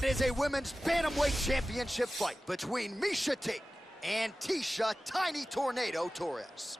It is a women's bantamweight championship fight between Miesha Tate and Tecia Tiny Tornado Torres.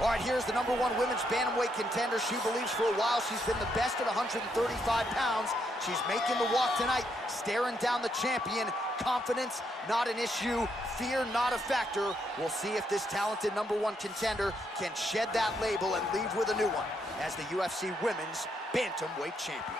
All right, here's the number one women's bantamweight contender. She believes for a while she's been the best at 135 pounds. She's making the walk tonight, staring down the champion. Confidence, not an issue. Fear, not a factor. We'll see if this talented number one contender can shed that label and leave with a new one as the UFC Women's Bantamweight Champion.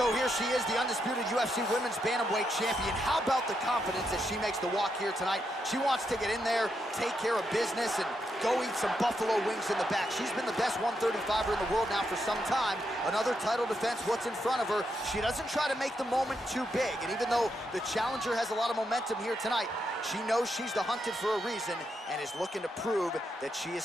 So here she is, the undisputed UFC Women's Bantamweight Champion. How about the confidence as she makes the walk here tonight? She wants to get in there, take care of business, and go eat some buffalo wings in the back. She's been the best 135er in the world now for some time. Another title defense, what's in front of her. She doesn't try to make the moment too big. And even though the challenger has a lot of momentum here tonight, she knows she's the hunted for a reason and is looking to prove that she is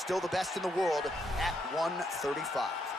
still the best in the world at 135.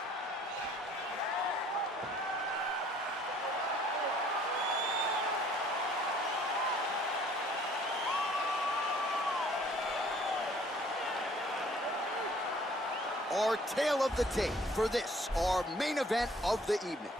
Our tale of the tape for this, our main event of the evening.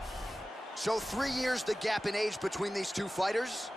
So three years the gap in age between these two fighters.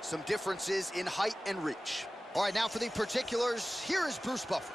Some differences in height and reach. All right, now for the particulars, here is Bruce Buffer.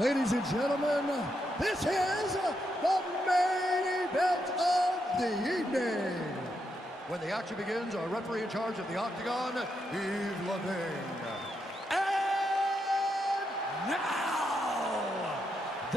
Ladies and gentlemen, this is the main event of the evening. When the action begins, our referee in charge of the Octagon, Yves Lavigne. And now,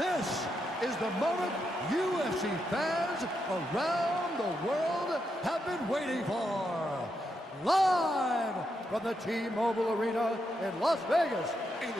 this is the moment UFC fans around the world have been waiting for. Live from the T-Mobile Arena in Las Vegas. It's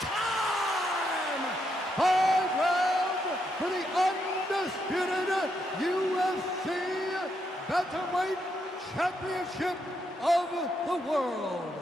time! Five rounds for the undisputed UFC Bantamweight Championship of the world.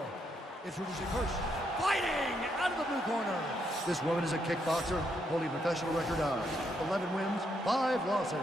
Introducing first, fighting out of the blue corner. This woman is a kickboxer, holding a professional record of 11 wins, 5 losses.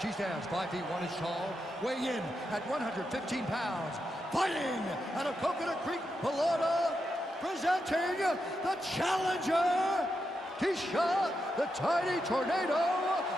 She stands 5 feet 1 inch tall, weighing in at 115 pounds. Fighting out of Coconut Creek, Florida, presenting the challenger, Keisha, the Tiny Tornado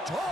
Torres.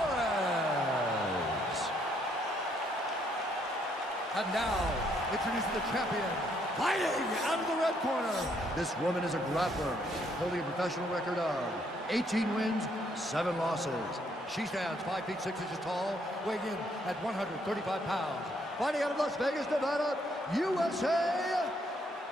And now, introducing the champion, fighting out of the red corner. This woman is a grappler, holding a professional record of 18 wins, 7 losses. She stands 5 feet 6 inches tall, weighing in at 135 pounds. Fighting out of Las Vegas, Nevada, USA,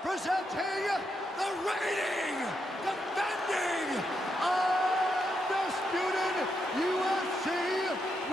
presenting the reigning, defending, undisputed UFC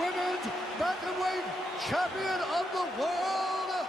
Women's Bantamweight Champion of the World,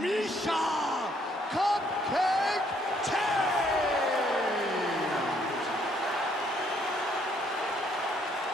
Miesha Cupcake Tate!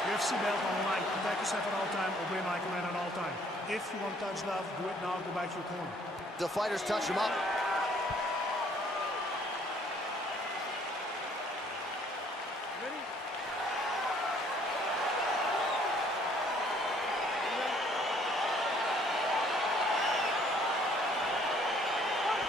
UFC belt online. Protect yourself at all time. Obey my command at all time. If you want to touch love, do it now. Go back to your corner. The fighters touch him up.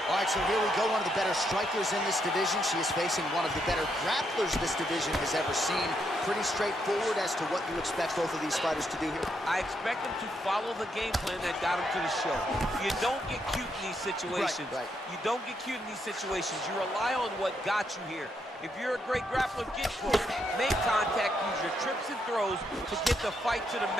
All right, so here we go. One of the better strikers in this division. She is facing one of the better grapplers this division has ever seen. Pretty straightforward as to what you expect both of these fighters to do here. I expect them to follow the game plan that got them to the show. You don't get cute in these situations. Right, right. You don't get cute in these situations. You rely on what got you here. If you're a great grappler, get close. Make contact, use your trips and throws to get the fight to the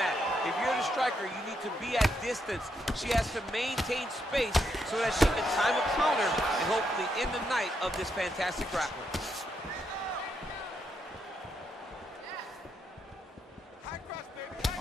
mat. If you're the striker, you need to be at distance. She has to maintain space so that she can time a counter and hopefully end the night of this fantastic grappler.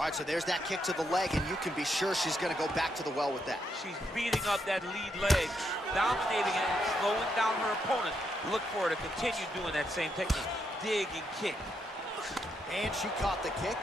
All right, so there's that kick to the leg, and you can be sure she's going to go back to the well with that. She's beating up that lead leg, dominating it, and slowing down her opponent. Look for her to continue doing that same technique. Dig and kick. And she caught the kick.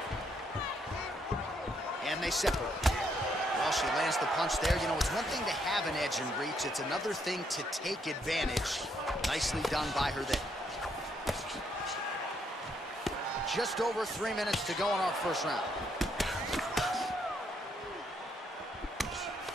And they separate. Well, she lands the punch there. You know, it's one thing to have an edge and reach. It's another thing to take advantage. Nicely done by her there. Just over three minutes to go in our first round.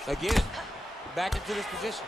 Again, back into this position.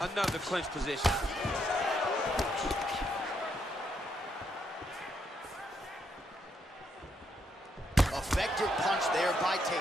Another clinch position. Effective punch there by Tate.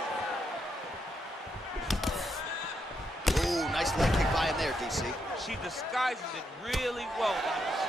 Ooh, nice leg kick by him there, DC. She disguises it really well.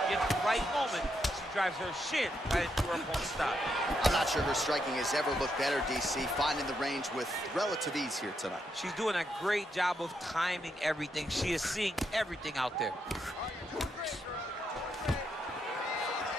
She gets the right moment, drives her shin right into her opponent's thigh. I'm not sure her striking has ever looked better, DC, finding the range with relative ease here tonight. She's doing a great job of timing everything. She is seeing everything out there.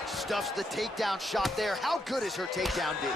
Stuffs the takedown shot there. How good is her takedown, D?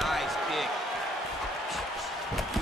Nice kick.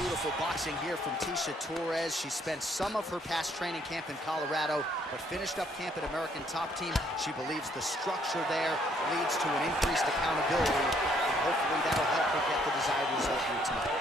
Beautiful boxing here from Tecia Torres. She spent some of her past training camp in Colorado, but finished up camp at American Top Team. She believes the structure there leads to an increased accountability, and hopefully that'll help her get the desired result here tonight.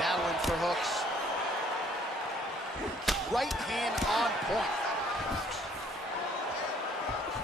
Battling for hooks. Right hand on point.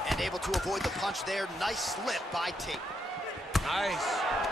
And able to avoid the punch there. Nice slip by Tate. Nice.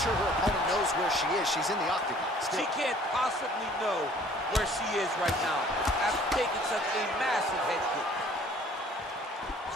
Sure her opponent knows where she is. She's in the octagon. Still. She can't possibly know where she is right now after taking such a massive head kick.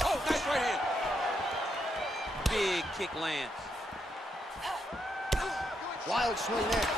Oh, nice right hand. Big kick lands. Wild swing there.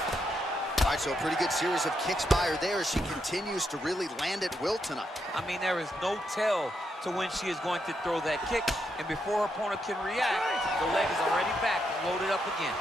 All right, so a pretty good series of kicks by her there as she continues to really land at will tonight. I mean, there is no tell to when she is going to throw that kick, and before her opponent can react, the leg is already back loaded up again.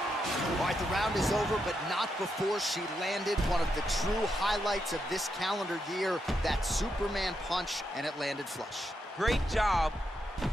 All right, the round is over, but not before she landed one of the true highlights of this calendar year, that Superman punch, and it landed flush. Great job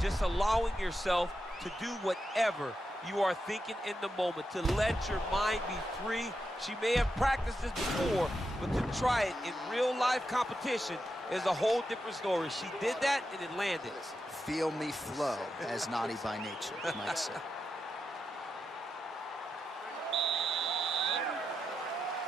just allowing yourself to do whatever you are thinking in the moment, to let your mind be free. She may have practiced this before, but to try it in real life competition is a whole different story. She did that and it landed. Feel me flow, as naughty by nature might say.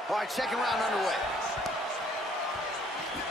All right, second round underway.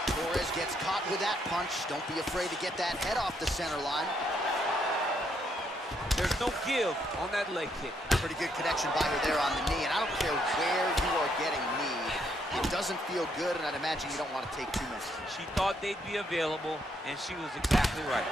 Torres gets caught with that punch. Don't be afraid to get that head off the center line. There's no give on that leg kick. Pretty good connection by her there on the knee, and I don't care where you are getting knee. It doesn't feel good, and I'd imagine you don't want to take too many. She thought they'd be available, and she was exactly right.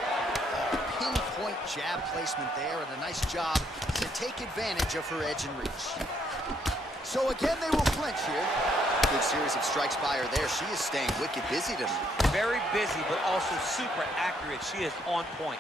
A Pinpoint jab placement there, and a nice job to take advantage of her edge and reach. So again, they will clinch here. Good series of strikes by her there. She is staying wicked busy tonight. Very busy, but also super accurate. She is on point.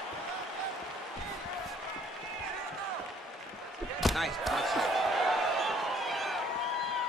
Nice punches.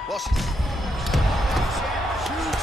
Well, she's...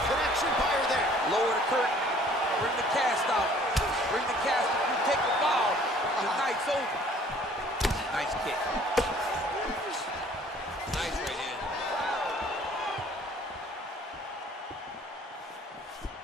Connection by her there. Lower the curtain. Bring the cast out. Bring the cast through. Take the bow. The uh-huh. night's over. Nice kick. Nice right hand.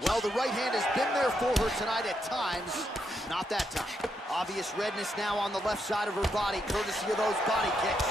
Well, the right hand has been there for her tonight at times. Not that time. Obvious redness now on the left side of her body, courtesy of those body kicks.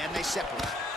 And they separate.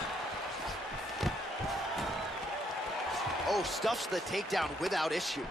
Oh, stuffs the takedown without issue.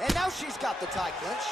And now she's got the tie clinch.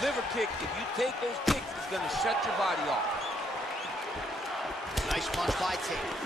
Liver kick, if you take those kicks, it's gonna shut your body off. Nice punch by Tate.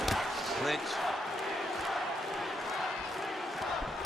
Clinch.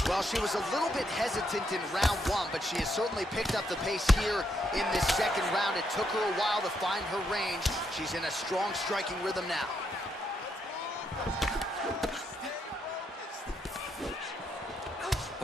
Well, she was a little bit hesitant in round one, but she has certainly picked up the pace here in this second round. It took her a while to find her range. She's in a strong striking rhythm now.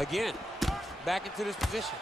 Again, back into this position.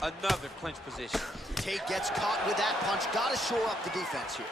Another clinch position. Tate gets caught with that punch. Got to shore up the defense here.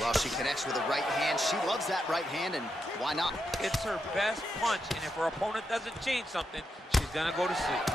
Well, she connects with a right hand. She loves that right hand, and why not? It's her best punch, and if her opponent doesn't change something, she's gonna go to sleep.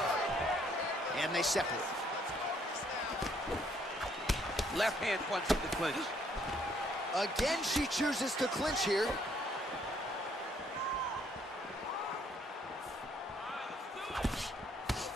And they separate. Left hand punch in the clinch. Again, she chooses to clinch here.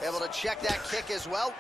Able to check that kick as well.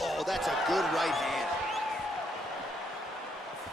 Oh, that's a good right hand.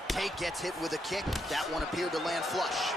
Tate gets hit with a kick. That one appeared to land flush.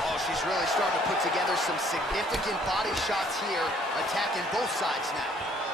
Oh, she's really starting to put together some significant body shots here, attacking both sides now.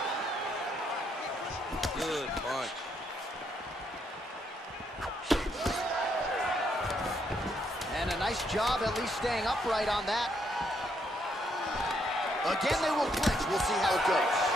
Good punch. And a nice job at least staying upright on that. Again, they will clinch. We'll see how it goes.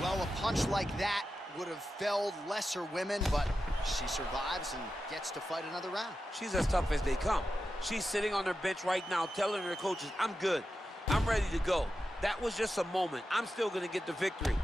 Well, a punch like that would have felled lesser women, but she survives and gets to fight another round. She's as tough as they come. She's sitting on her bench right now telling her coaches, I'm good. I'm ready to go. That was just a moment. I'm still going to get the victory.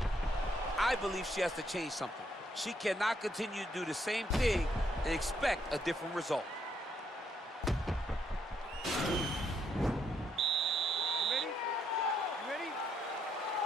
I believe she has to change something. She cannot continue to do the same thing and expect a different result.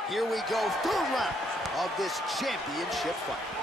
Here we go, third round of this championship fight.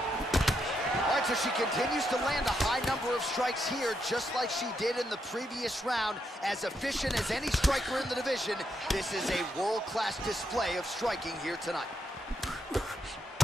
All right, so she continues to land a high number of strikes here, just like she did in the previous round. As efficient as any striker in the division, this is a world-class display of striking here tonight.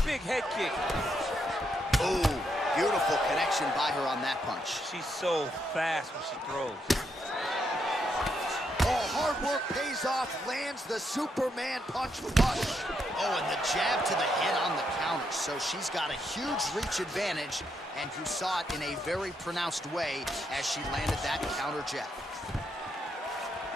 Big head kick. Ooh, beautiful connection by her on that punch. She's so fast when she throws. Hard work pays off, lands the Superman punch flush. Oh, and the jab to the head on the counter. So she's got a huge reach advantage, and you saw it in a very pronounced way as she landed that counter jab.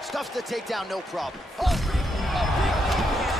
Stuffs the takedown, no problem. Oh, Can't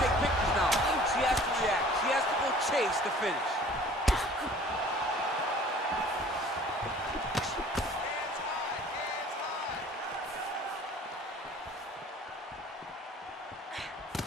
take pictures now. She has to react. She has to go chase the finish.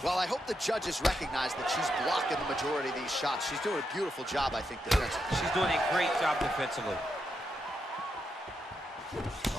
Well, I hope the judges recognize that she's blocking the majority of these shots. She's doing a beautiful job, I think, defensively. She's doing a great job defensively.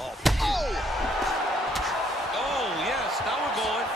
Oh, oh! Oh, yes, now we're going.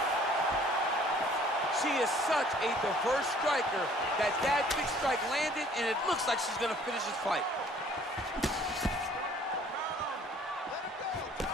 She is such a diverse striker that that big strike landed, and it looks like she's gonna finish this fight.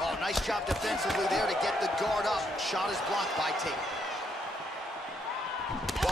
Oh, nice job defensively there to get the guard up. Shot is blocked by Tate.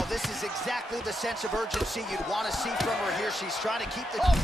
This is exactly the sense of urgency you'd want to see from her here. She's trying to keep the... You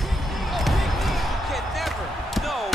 can never know.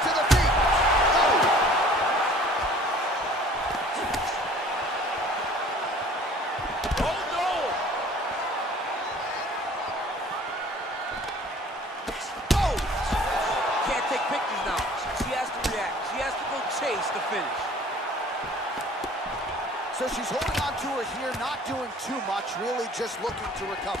Just looking to recover.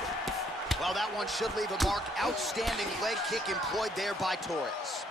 Well, that one should leave a mark. Outstanding leg kick employed there by Torres.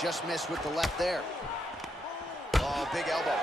Just missed with the left there. Oh, big elbow.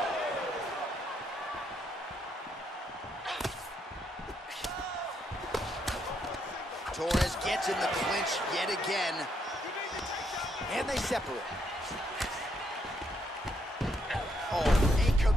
Torres gets in the clinch yet again. And they separate.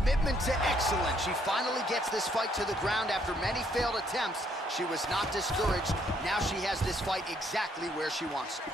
Commitment to excellence. She finally gets this fight to the ground after many failed attempts. She was not discouraged. Now she has this fight exactly where she wants it.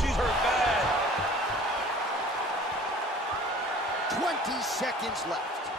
She's hurt bad. 20 seconds left.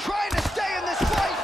Trying to stay in this fight.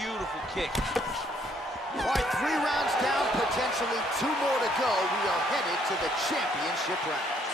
Beautiful kick. All right, three rounds down, potentially two more to go. We are headed to the championship rounds.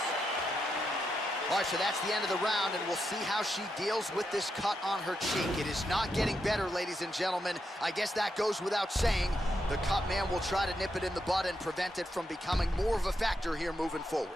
All right, so that's the end of the round, and we'll see how she deals with this cut on her cheek. It is not getting better, ladies and gentlemen. I guess that goes without saying. The cut man will try to nip it in the bud and prevent it from becoming more of a factor here moving forward.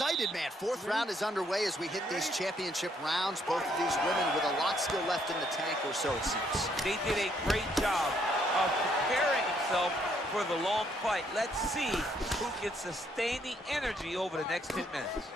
Excited, man. Fourth round is underway as we hit these championship rounds. Both of these women with a lot still left in the tank, or so it seems. They did a great job of preparing himself for the long fight. Let's see who can sustain the energy over the next 10 minutes.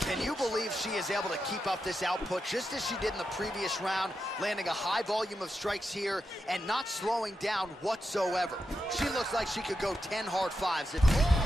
Can you believe she is able to keep up this output just as she did in the previous round, landing a high volume of strikes here and not slowing down whatsoever? She looks like she could go 10 hard fives. If...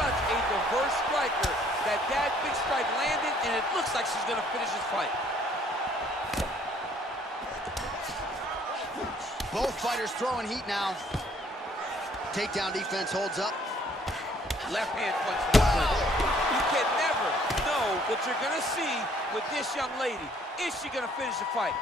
Such a diverse striker that that big strike landed, and it looks like she's going to finish this fight. Both fighters throwing heat now. Takedown defense holds up. Left hand punch. You can never know what you're going to see with this young lady. Is she going to finish the fight?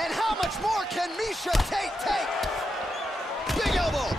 And how much more can Miesha Tate take? Big elbow.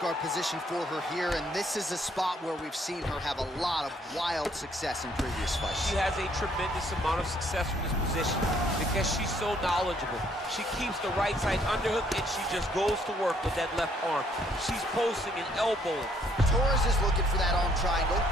Guard position for her here, and this is a spot where we've seen her have a lot of wild success in previous fights. She has a tremendous amount of success from this position because she's so knowledgeable. She keeps the right side underhook and she just goes to work with that left arm. She's posting an elbow. Torres is looking for that arm triangle.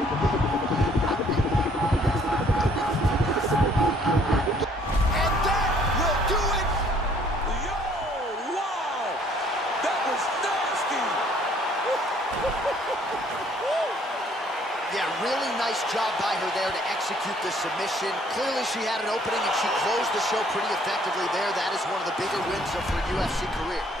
She had an opening and she closed the show pretty effectively there. That is one of the bigger wins of her UFC career.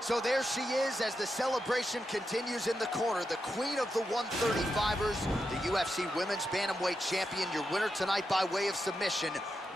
So there she is as the celebration continues in the corner. The queen of the 135ers, the UFC Women's Bantamweight Champion, your winner tonight by way of submission.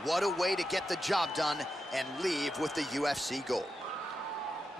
What a way to get the job done and leave with the UFC gold.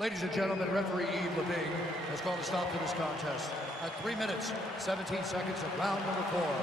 Ladies and gentlemen, referee Yves Lavigne has called a stop to this contest at 3 minutes, 17 seconds of round number four,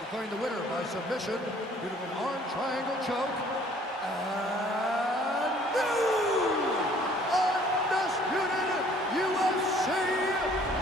declaring the winner by submission due to an arm triangle choke and new undisputed UFC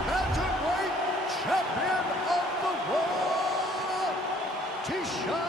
bantamweight champion of the world, Tecia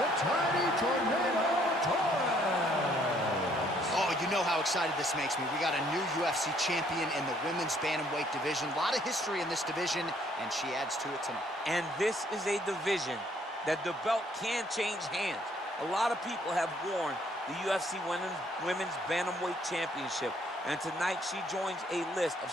the Tiny Tornado Torres. Oh, you know how excited this makes me. We got a new UFC champion in the women's bantamweight division. A lot of history in this division, and she adds to it tonight. And this is a division that the belt can change hands. A lot of people have worn the UFC Women's, Women's Bantamweight Championship. And tonight she joins a list of